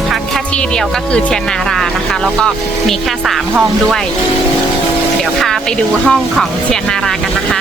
ที่พักแค่ที่เดียวก็คือเทียนนารานะคะ แล้วก็มีแค่3ห้องด้วย เดี๋ยวพาไปดูห้องของเทียนนารากันนะคะ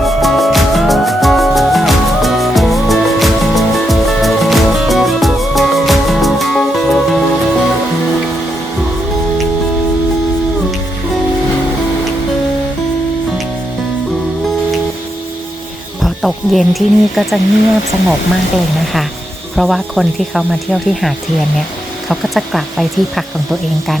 กเย็นที่นี่ก็จะเงียบสงบมากเลยนะคะ เพราะว่าคนที่เขามาเที่ยวที่หาดเทียนเนี่ยเขาก็จะกลับไปที่พักของตัวเองกัน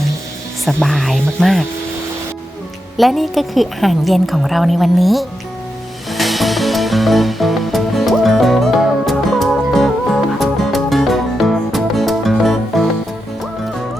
สบายมากๆ และนี่ก็คืออาหารเย็นของเราในวันนี้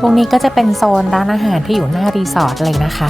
ตรงนี้ก็จะเป็นโซนร้านอาหารที่อยู่หน้ารีสอร์ทเลยนะคะ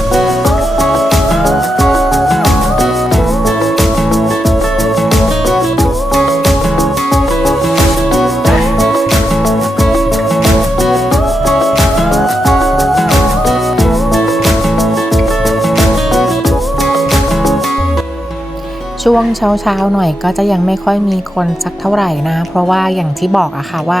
ช่วงเช้าๆหน่อยก็จะยังไม่ค่อยมีคนสักเท่าไหร่นะ เพราะว่าอย่างที่บอกอะค่ะว่า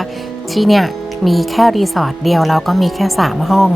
ที่เนี่ยมีแค่รีสอร์ทเดียวแล้วก็มีแค่ 3 ห้อง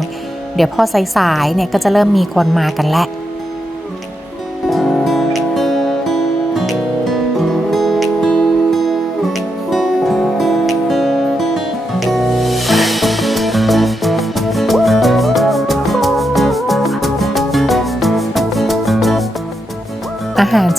เดี๋ยวพอสายๆเนี่ยก็จะเริ่มมีคนมากันแล้ว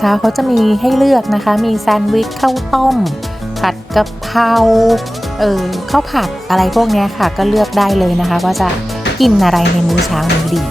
เช้าเขาจะมีให้เลือกนะคะ มีแซนด์วิชข้าวต้ม ผัดกะเพราเออข้าวผัดอะไรพวกนี้ค่ะ ก็เลือกได้เลยนะคะ ว่าจะกินอะไรในมื้อเช้านี้ดี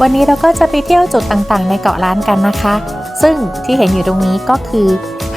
วันนี้เราก็จะไปเที่ยวจุดต่างๆ ในเกาะล้านกันนะคะ ซึ่งที่เห็นอยู่ตรงนี้ก็คือ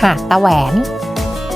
หาดตะแหวน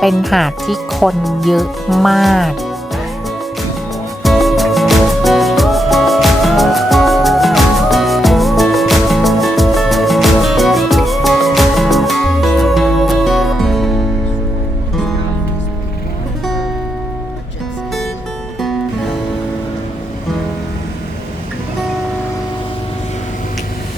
เป็นหาดที่คนเยอะมาก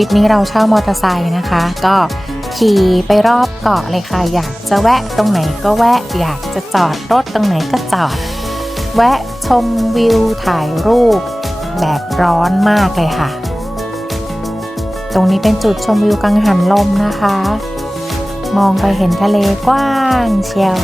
ริปนี้เราเช่ามอเตอร์ไซค์นะคะ ก็ขี่ไปรอบเกาะเลยค่ะ อยากจะแวะตรงไหนก็แวะ อยากจะจอดรถตรงไหนก็จอด แวะชมวิวถ่ายรูปแบบร้อนมากเลยค่ะ ตรงนี้เป็นจุดชมวิวกังหันลมนะคะ มองไปเห็นทะเลกว้างเชียว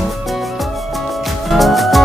ต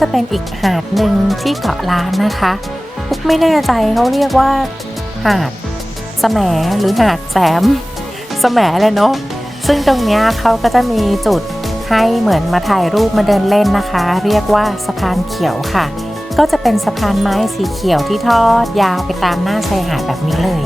จะเป็นอีกหาดหนึ่งที่เกาะล้านนะคะปุ๊กไม่แน่ใจเขาเรียกว่า หาดแสมหรือหาดแสมแสมเลยเนาะซึ่งตรงนี้เขาก็จะมีจุดให้เหมือนมาถ่ายรูปมาเดินเล่นนะคะ เรียกว่าสะพานเขียวค่ะ ก็จะเป็นสะพานไม้สีเขียวที่ทอดยาวไปตามหน้าชายหาดแบบนี้เลย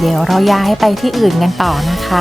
เดี๋ยวเราย้ายไปที่อื่นกันต่อนะคะ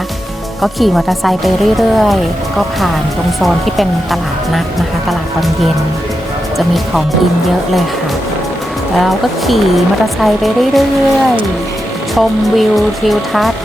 ก็ขี่มอเตอร์ไซค์ไปเรื่อยๆ ก็ผ่านตรงโซนที่เป็นตลาดนัดนะคะ ตลาดตอนเย็น จะมีของกินเยอะเลยค่ะแล้วเราก็ขี่มอเตอร์ไซค์ไปเรื่อยๆ ชมวิวทิวทัศน์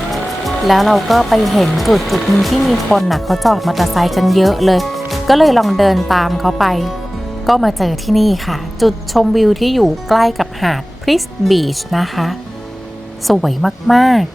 แล้วเราก็ไปเห็นจุดจุดนึงที่มีคนน่ะเขาจอดมอเตอร์ไซค์กันเยอะเลย ก็เลยลองเดินตามเขาไป ก็มาเจอที่นี่ค่ะ จุดชมวิวที่อยู่ใกล้กับหาดพริสบีชนะคะ สวยมาก ๆ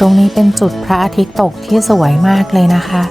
ตรงนี้เป็นจุดพระอาทิตย์ตกที่สวยมากเลยนะคะ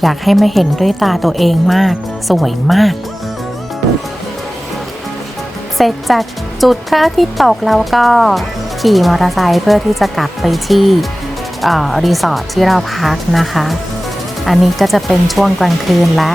อยากให้มาเห็นด้วยตาตัวเองมาก สวยมาก เสร็จจากจุดพระอาทิตย์ตกแล้วก็ ขี่มอเตอร์ไซค์เพื่อที่จะกลับไปที่รีสอร์ทที่เราพักนะคะ อันนี้ก็จะเป็นช่วงกลางคืนและ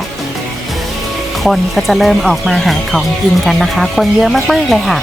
คนก็จะเริ่มออกมาหาของกินกันนะคะ คนเยอะมากๆเลยค่ะ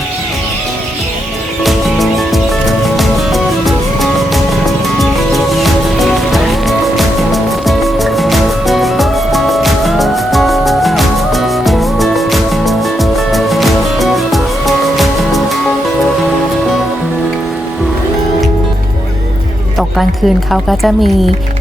กกลางคืนเขาก็จะมี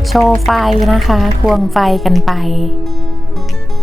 โชว์ไฟนะคะ ควงไฟกันไป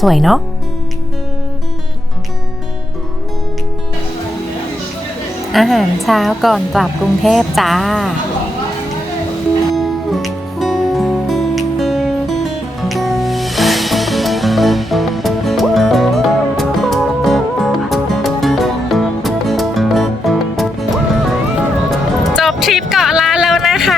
สวยเนาะอาหารเช้าก่อนกลับกรุงเทพจ้า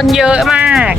คนเยอะมาก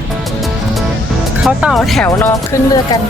เขาต่อแถวรอขึ้นเรือกัน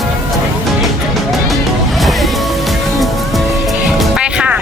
ไปค่ะ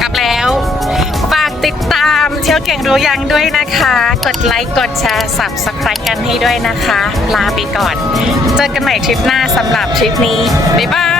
กลับแล้ว ฝากติดตามเที่ยวเก่งรู้ยังด้วยนะคะ กดไลค์ กดแชร์ subscribe กันให้ด้วยนะคะ ลาไปก่อน เจอกันใหม่ทริปหน้าสำหรับทริปนี้ บ๊ายบาย